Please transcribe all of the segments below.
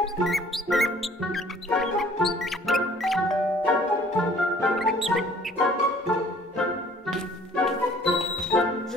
Je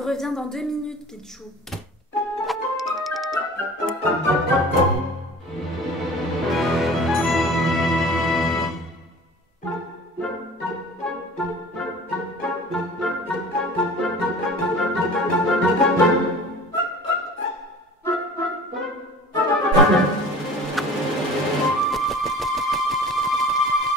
reviens dans deux minutes, Pichou.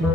Pichou,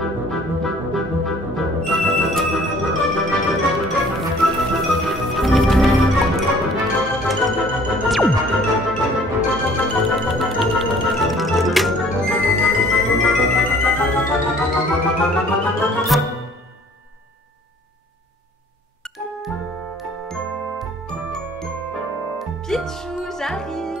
j'arrive